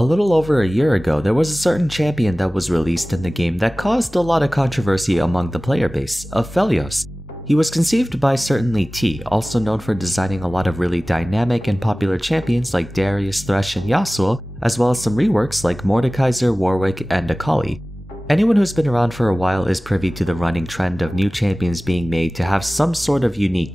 A little over a year ago, there was a certain champion that was released in the game that caused a lot of controversy among the player base, Aphelios. He was conceived by CertainlyT, also known for designing a lot of really dynamic and popular champions like Darius, Thresh, and Yasuo, as well as some reworks like Mordekaiser, Warwick, and Akali. Anyone who's been around for a while is privy to the running trend of new champions being made to have some sort of unique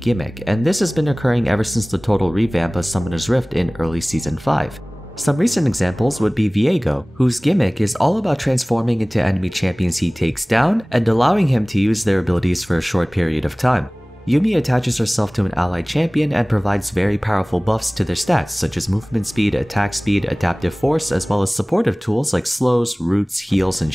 gimmick, and this has been occurring ever since the total revamp of Summoner's Rift in early Season 5. Some recent examples would be Viego, whose gimmick is all about transforming into enemy champions he takes down and allowing him to use their abilities for a short period of time. Yuumi attaches herself to an allied champion and provides very powerful buffs to their stats such as movement speed, attack speed, adaptive force, as well as supportive tools like slows, roots, heals, and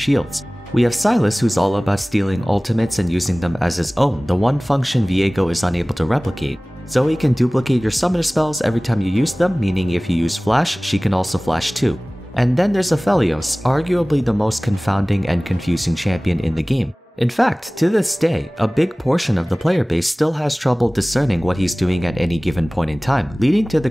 shields. We have Sylas who's all about stealing ultimates and using them as his own, the one function Viego is unable to replicate. Zoe can duplicate your summoner spells every time you use them, meaning if you use Flash, she can also Flash too. And then there's Aphelios, arguably the most confounding and confusing champion in the game. In fact, to this day, a big portion of the player base still has trouble discerning what he's doing at any given point in time, leading to the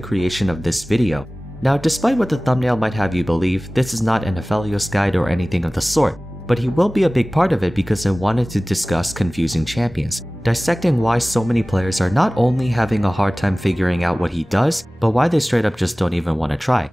creation of this video. Now, despite what the thumbnail might have you believe, this is not an Aphelios guide or anything of the sort, but he will be a big part of it because I wanted to discuss confusing champions, dissecting why so many players are not only having a hard time figuring out what he does, but why they straight up just don't even want to try.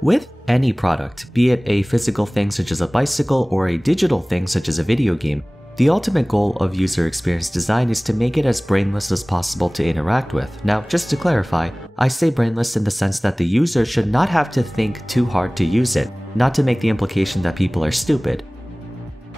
With any product, be it a physical thing such as a bicycle or a digital thing such as a video game, the ultimate goal of user experience design is to make it as brainless as possible to interact with. Now, just to clarify, I say brainless in the sense that the user should not have to think too hard to use it, not to make the implication that people are stupid.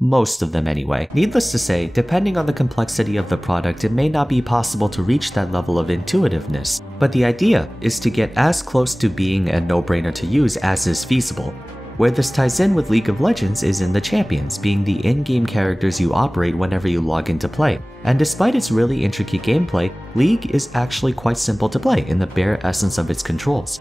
Most of them anyway. Needless to say, depending on the complexity of the product, it may not be possible to reach that level of intuitiveness, but the idea is to get as close to being a no-brainer to use as is feasible. Where this ties in with League of Legends is in the champions, being the in-game characters you operate whenever you log into play. And despite its really intricate gameplay, League is actually quite simple to play in the bare essence of its controls.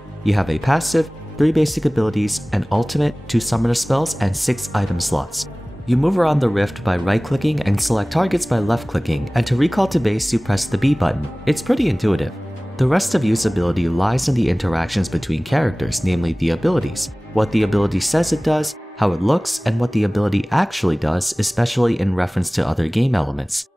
You have a passive, 3 basic abilities, an ultimate, 2 summoner spells, and 6 item slots. You move around the rift by right-clicking and select targets by left-clicking, and to recall to base you press the B button. It's pretty intuitive. The rest of usability lies in the interactions between characters, namely the abilities, what the ability says it does, how it looks, and what the ability actually does, especially in reference to other game elements.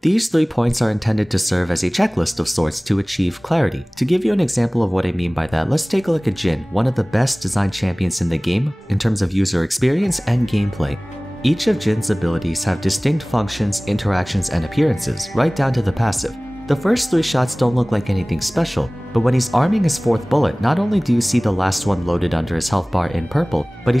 These three points are intended to serve as a checklist of sorts to achieve clarity. To give you an example of what I mean by that, let's take a look at Jhin, one of the best designed champions in the game in terms of user experience and gameplay. Each of Jhin's abilities have distinct functions, interactions, and appearances, right down to the passive. The first three shots don't look like anything special, but when he's arming his fourth bullet, not only do you see the last one loaded under his health bar in purple, but he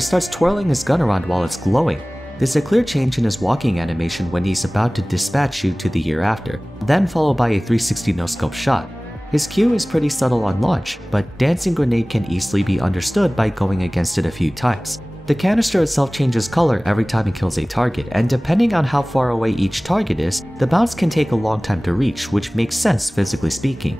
starts twirling his gun around while it's glowing. There's a clear change in his walking animation when he's about to dispatch you to the year after, then followed by a 360 no-scope shot. His Q is pretty subtle on launch, but Dancing Grenade can easily be understood by going against it a few times. The canister itself changes color every time it kills a target, and depending on how far away each target is, the bounce can take a long time to reach, which makes sense physically speaking.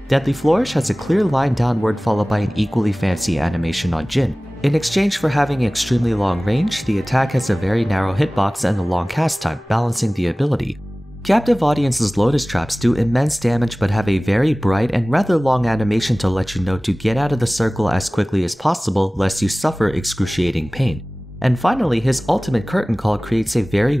Deadly Flourish has a clear line downward followed by an equally fancy animation on Jhin. In exchange for having extremely long range, the attack has a very narrow hitbox and a long cast time, balancing the ability. Captive Audience's Lotus Traps do immense damage but have a very bright and rather long animation to let you know to get out of the circle as quickly as possible lest you suffer excruciating pain. And finally, his ultimate curtain call creates a very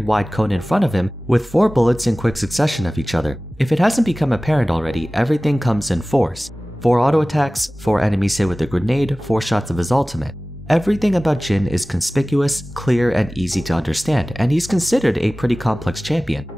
wide cone in front of him with 4 bullets in quick succession of each other. If it hasn't become apparent already, everything comes in force. 4 auto attacks, 4 enemies hit with a grenade, 4 shots of his ultimate. Everything about Jhin is conspicuous, clear, and easy to understand, and he's considered a pretty complex champion.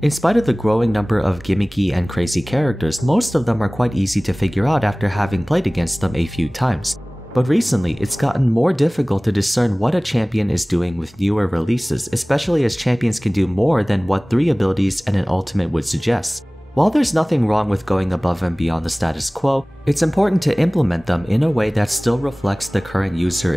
In spite of the growing number of gimmicky and crazy characters, most of them are quite easy to figure out after having played against them a few times. But recently, it's gotten more difficult to discern what a champion is doing with newer releases, especially as champions can do more than what 3 abilities and an ultimate would suggest. While there's nothing wrong with going above and beyond the status quo, it's important to implement them in a way that still reflects the current user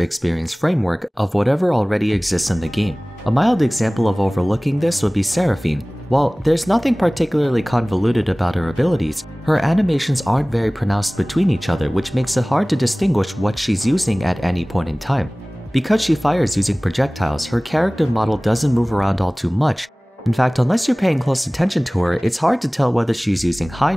experience framework of whatever already exists in the game. A mild example of overlooking this would be Seraphine, while there's nothing particularly convoluted about her abilities, her animations aren't very pronounced between each other which makes it hard to distinguish what she's using at any point in time. Because she fires using projectiles, her character model doesn't move around all too much. In fact, unless you're paying close attention to her, it's hard to tell whether she's using high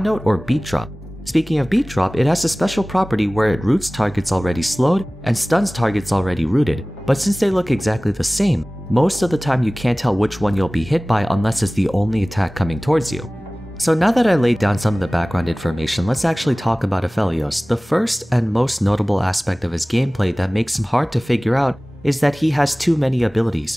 note or beat drop. Speaking of beat drop, it has a special property where it roots targets already slowed and stuns targets already rooted, but since they look exactly the same, most of the time you can't tell which one you'll be hit by unless it's the only attack coming towards you. So now that I laid down some of the background information, let's actually talk about Aphelios. The first and most notable aspect of his gameplay that makes him hard to figure out is that he has too many abilities,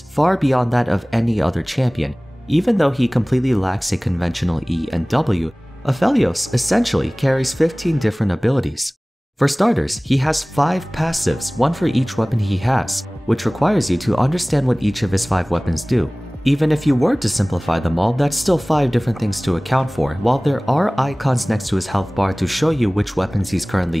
far beyond that of any other champion. Even though he completely lacks a conventional E and W, Aphelios essentially carries 15 different abilities. For starters, he has 5 passives, one for each weapon he has, which requires you to understand what each of his 5 weapons do. Even if you were to simplify them all, that's still 5 different things to account for. While there are icons next to his health bar to show you which weapons he's currently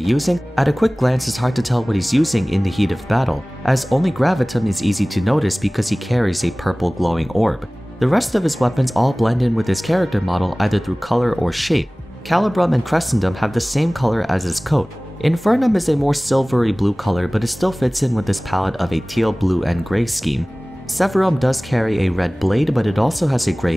using, at a quick glance it's hard to tell what he's using in the heat of battle, as only Gravitum is easy to notice because he carries a purple glowing orb. The rest of his weapons all blend in with his character model either through color or shape. Calibrum and Crescendum have the same color as his coat. Infernum is a more silvery blue color but it still fits in with this palette of a teal, blue, and gray scheme. Severum does carry a red blade but it also has a gray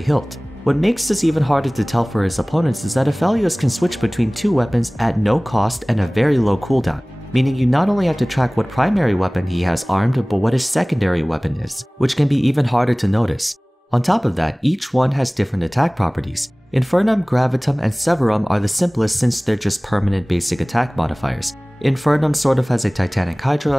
hilt. What makes this even harder to tell for his opponents is that Aphelios can switch between two weapons at no cost and a very low cooldown, meaning you not only have to track what primary weapon he has armed but what his secondary weapon is, which can be even harder to notice. On top of that, each one has different attack properties. Infernum, Gravitum, and Severum are the simplest since they're just permanent basic attack modifiers. Infernum sort of has a Titanic Hydra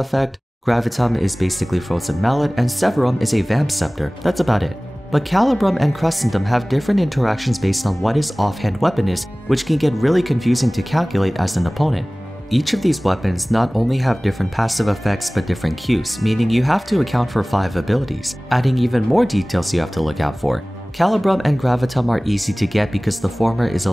effect, Gravitum is basically Frozen Mallet, and Severum is a Vamp Scepter, that's about it. But Calibrum and Crescendum have different interactions based on what his offhand weapon is, which can get really confusing to calculate as an opponent. Each of these weapons not only have different passive effects but different cues, meaning you have to account for 5 abilities, adding even more details you have to look out for. Calibrum and Gravitum are easy to get because the former is a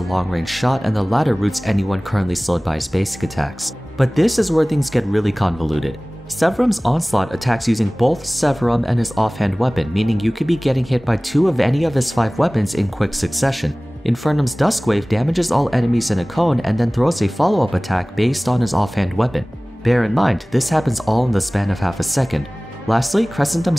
long-range shot and the latter roots anyone currently slowed by his basic attacks. But this is where things get really convoluted. Severum's Onslaught attacks using both Severum and his offhand weapon, meaning you could be getting hit by two of any of his 5 weapons in quick succession, Infernum's Duskwave damages all enemies in a cone and then throws a follow-up attack based on his offhand weapon. Bear in mind, this happens all in the span of half a second. Lastly, Crescendum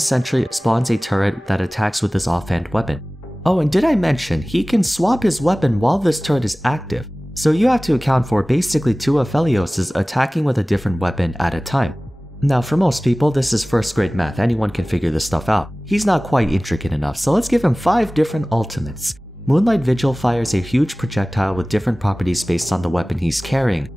Sentry spawns a turret that attacks with his offhand weapon. Oh, and did I mention, he can swap his weapon while this turret is active, so you have to account for basically two Aphelioses attacking with a different weapon at a time. Now for most people, this is first grade math, anyone can figure this stuff out. He's not quite intricate enough, so let's give him 5 different ultimates. Moonlight Vigil fires a huge projectile with different properties based on the weapon he's carrying,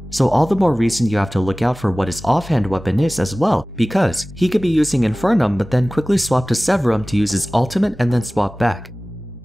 so all the more reason you have to look out for what his offhand weapon is as well, because he could be using Infernum but then quickly swap to Severum to use his ultimate and then swap back.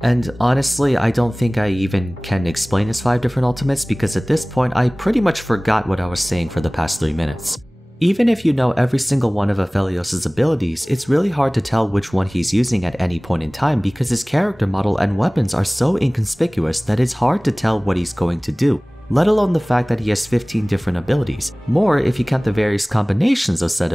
And honestly, I don't think I even can explain his 5 different ultimates because at this point I pretty much forgot what I was saying for the past 3 minutes. Even if you know every single one of Aphelios' abilities, it's really hard to tell which one he's using at any point in time because his character model and weapons are so inconspicuous that it's hard to tell what he's going to do, let alone the fact that he has 15 different abilities, more if you count the various combinations of said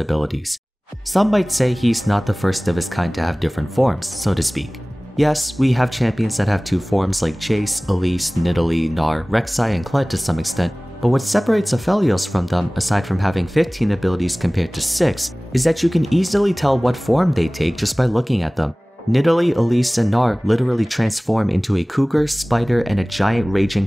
abilities. Some might say he's not the first of his kind to have different forms, so to speak. Yes, we have champions that have two forms like Jace, Elise, Nidalee, Gnar, Rek'Sai, and Kled to some extent, but what separates Aphelios from them, aside from having 15 abilities compared to 6, is that you can easily tell what form they take just by looking at them. Nidalee, Elise, and Gnar literally transform into a cougar, spider, and a giant raging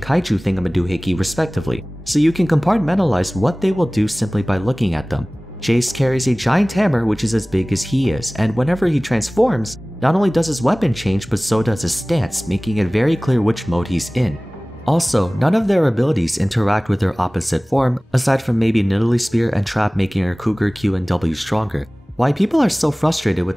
kaiju thingamadoohickey respectively, so you can compartmentalize what they will do simply by looking at them. Jace carries a giant hammer which is as big as he is, and whenever he transforms, not only does his weapon change but so does his stance, making it very clear which mode he's in. Also, none of their abilities interact with their opposite form, aside from maybe Nidalee Spear and Trap making her Cougar Q and W stronger. Why people are so frustrated with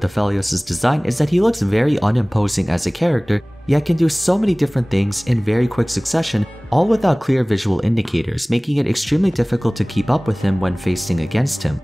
Aphelios' design is that he looks very unimposing as a character, yet can do so many different things in very quick succession, all without clear visual indicators, making it extremely difficult to keep up with him when facing against him.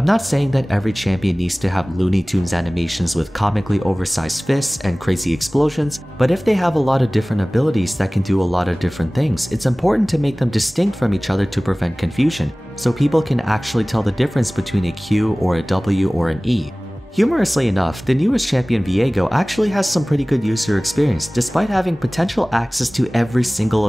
I'm not saying that every champion needs to have Looney Tunes animations with comically oversized fists and crazy explosions, but if they have a lot of different abilities that can do a lot of different things, it's important to make them distinct from each other to prevent confusion, so people can actually tell the difference between a Q or a W or an E. Humorously enough, the newest champion Viego actually has some pretty good user experience despite having potential access to every single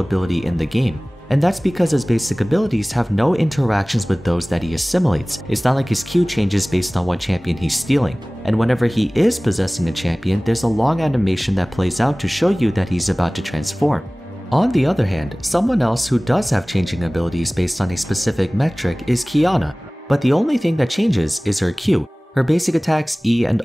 ability in the game and that's because his basic abilities have no interactions with those that he assimilates. It's not like his Q changes based on what champion he's stealing, and whenever he is possessing a champion, there's a long animation that plays out to show you that he's about to transform. On the other hand, someone else who does have changing abilities based on a specific metric is Qiyana, but the only thing that changes is her Q. Her basic attacks, E, and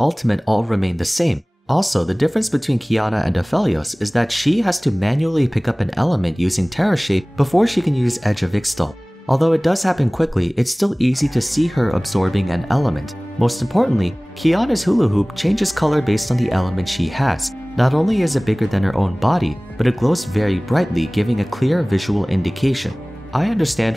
ultimate all remain the same. Also, the difference between Qiyana and Aphelios is that she has to manually pick up an element using Terra Shape before she can use Edge of Ixtal. Although it does happen quickly, it's still easy to see her absorbing an element. Most importantly, Qiyana's hula hoop changes color based on the element she has. Not only is it bigger than her own body, but it glows very brightly giving a clear visual indication. I understand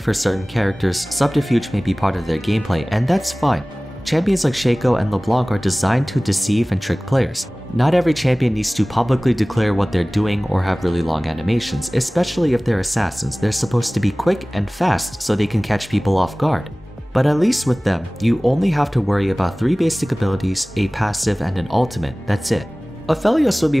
for certain characters, subterfuge may be part of their gameplay and that's fine. Champions like Shaco and LeBlanc are designed to deceive and trick players. Not every champion needs to publicly declare what they're doing or have really long animations, especially if they're assassins. They're supposed to be quick and fast so they can catch people off guard. But at least with them, you only have to worry about three basic abilities, a passive, and an ultimate, that's it. Aphelios would be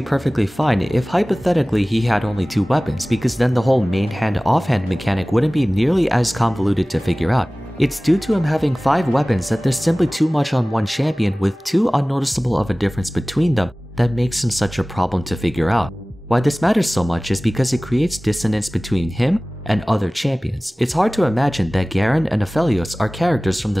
perfectly fine if hypothetically he had only two weapons because then the whole main hand offhand mechanic wouldn't be nearly as convoluted to figure out. It's due to him having 5 weapons that there's simply too much on one champion with too unnoticeable of a difference between them that makes him such a problem to figure out. Why this matters so much is because it creates dissonance between him and other champions. It's hard to imagine that Garen and Aphelios are characters from the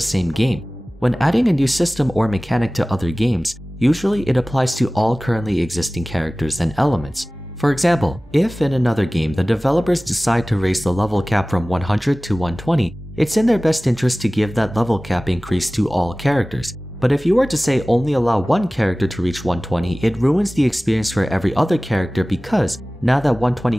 same game. When adding a new system or mechanic to other games, Usually it applies to all currently existing characters and elements. For example, if in another game the developers decide to raise the level cap from 100 to 120, it's in their best interest to give that level cap increase to all characters. But if you were to say only allow one character to reach 120, it ruins the experience for every other character because now that 120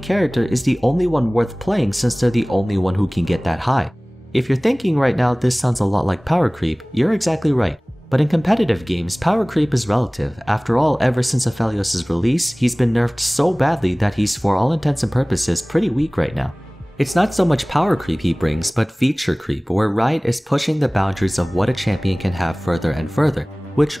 character is the only one worth playing since they're the only one who can get that high. If you're thinking right now this sounds a lot like power creep, you're exactly right. But in competitive games, power creep is relative. After all, ever since Aphelios' release, he's been nerfed so badly that he's for all intents and purposes pretty weak right now. It's not so much power creep he brings, but feature creep, where Riot is pushing the boundaries of what a champion can have further and further, which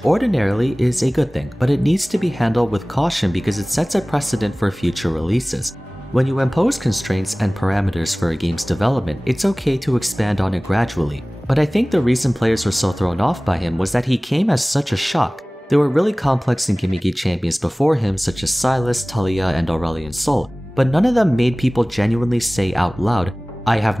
ordinarily is a good thing, but it needs to be handled with caution because it sets a precedent for future releases. When you impose constraints and parameters for a game's development, it's okay to expand on it gradually, but I think the reason players were so thrown off by him was that he came as such a shock. There were really complex and gimmicky champions before him such as Sylas, Taliyah, and Aurelion Sol, but none of them made people genuinely say out loud, I have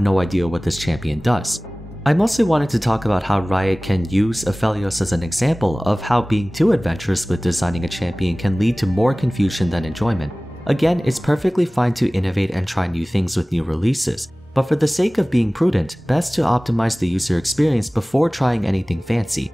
no idea what this champion does. I mostly wanted to talk about how Riot can use Aphelios as an example of how being too adventurous with designing a champion can lead to more confusion than enjoyment. Again, it's perfectly fine to innovate and try new things with new releases, but for the sake of being prudent, best to optimize the user experience before trying anything fancy.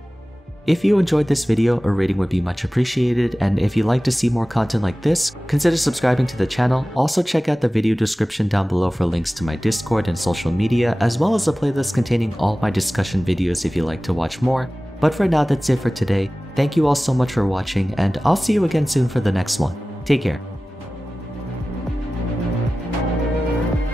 If you enjoyed this video, a rating would be much appreciated, and if you'd like to see more content like this, consider subscribing to the channel. Also check out the video description down below for links to my Discord and social media, as well as a playlist containing all my discussion videos if you'd like to watch more. But for now, that's it for today. Thank you all so much for watching, and I'll see you again soon for the next one. Take care.